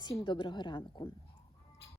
Всім доброго ранку.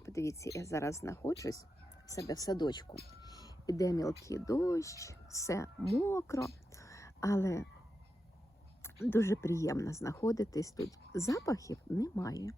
Подивіться, я зараз знаходжусь в себе в садочку. Іде мілкий дощ, все мокро, але дуже приємно знаходитись тут. Запахів немає,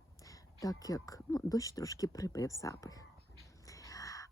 так як ну, дощ трошки прибив запах.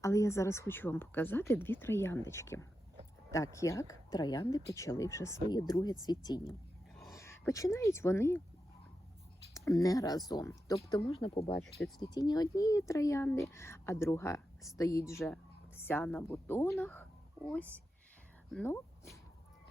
Але я зараз хочу вам показати дві трояндочки, так як троянди почали вже своє друге цвітіння. Починають вони не разом. Тобто можна побачити цвітіння однієї троянди, а друга стоїть вже вся на бутонах. Ось. Ну,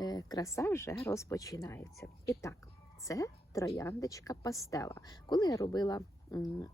е, краса вже розпочинається. І так, це трояндочка пастела. Коли я робила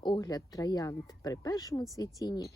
огляд троянд при першому цвітінні,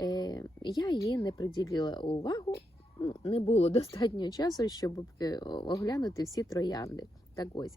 е, я її не приділила увагу. Ну, не було достатньо часу, щоб е, оглянути всі троянди. Так ось,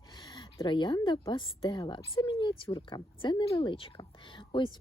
троянда пастела. Це мініатюрка, це невеличка. Ось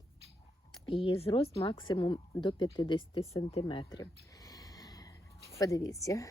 її зрост максимум до 50 сантиметрів. Подивіться,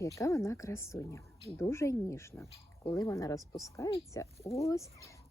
яка вона красуня. Дуже ніжна. Коли вона розпускається, ось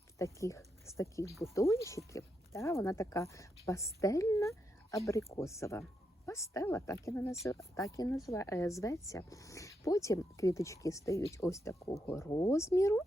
в таких, з таких бутончиків, та, вона така пастельна абрикосова. Пастела, так і, назив... так і назва... е, зветься. Потім квіточки стають ось такого розміру,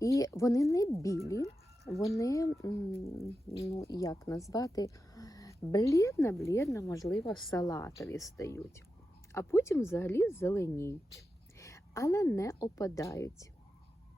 і вони не білі, вони, ну як назвати, блідно-блідно, можливо, салатові стають. А потім взагалі зеленіють, але не опадають.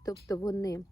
Тобто вони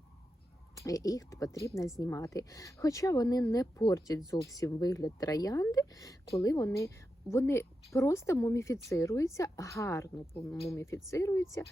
їх потрібно знімати. Хоча вони не портять зовсім вигляд троянди, коли вони, вони просто муміфіцируються, гарно муміфіцируються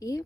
і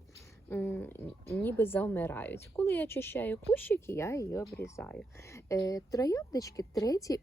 ніби завмирають. Коли я очищаю кущики, я її обрізаю. Е, трояндочки третій,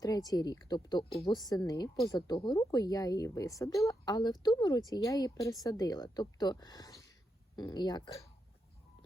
третій рік, тобто восени поза того року я її висадила, але в тому році я її пересадила. Тобто, як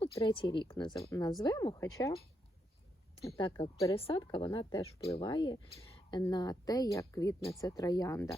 ну, третій рік назвемо, хоча так як пересадка, вона теж впливає на те, як квітне це троянда.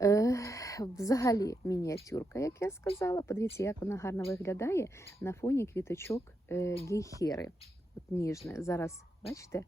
Е, взагалі мініатюрка, як я сказала. Подивіться, як вона гарно виглядає на фоні квіточок е, гейхери. От ніжне. Зараз, бачите,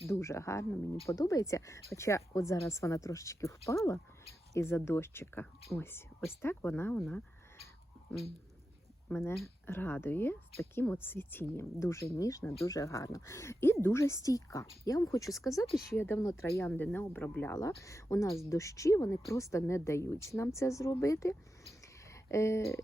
дуже гарно, мені подобається. Хоча от зараз вона трошечки впала із-за дощика. Ось, ось так вона, вона мене радує з таким от цвітінням. Дуже ніжна, дуже гарно. І дуже стійка. Я вам хочу сказати, що я давно троянди не обробляла. У нас дощі, вони просто не дають нам це зробити. Е,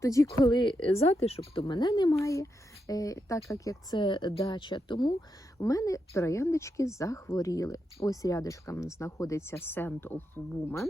тоді, коли затишок, то мене немає, е, так як, це дача. Тому в мене трояндочки захворіли. Ось рядишком знаходиться Scent of Woman.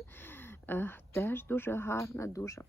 Е, теж дуже гарна, дуже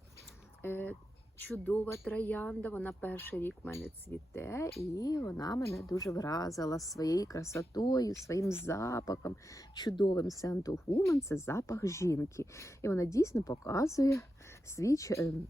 чудова троянда. Вона перший рік в мене цвіте, і вона мене дуже вразила своєю красотою, своїм запахом. Чудовим of Woman – це запах жінки. І вона дійсно показує свій ем,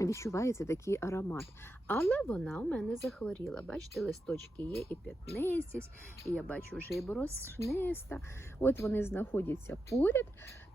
відчувається такий аромат. Але вона у мене захворіла. Бачите, листочки є і п'ятнистість, і я бачу вже і борошниста. От вони знаходяться поряд.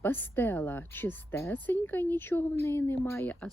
Пастела чистесенька, нічого в неї немає, а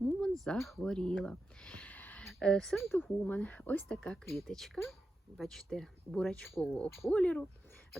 Woman захворіла. Woman – ось така квіточка. Бачите, бурачкового кольору.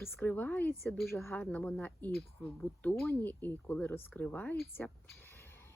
Розкривається дуже гарно вона і в бутоні, і коли розкривається.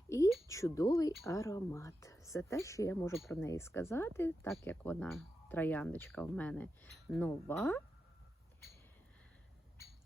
І чудовий аромат. Це те, що я можу про неї сказати, так як вона трояндочка в мене нова.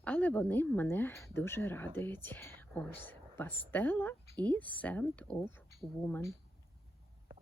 Але вони мене дуже радують. Ось пастела і Scent of Woman.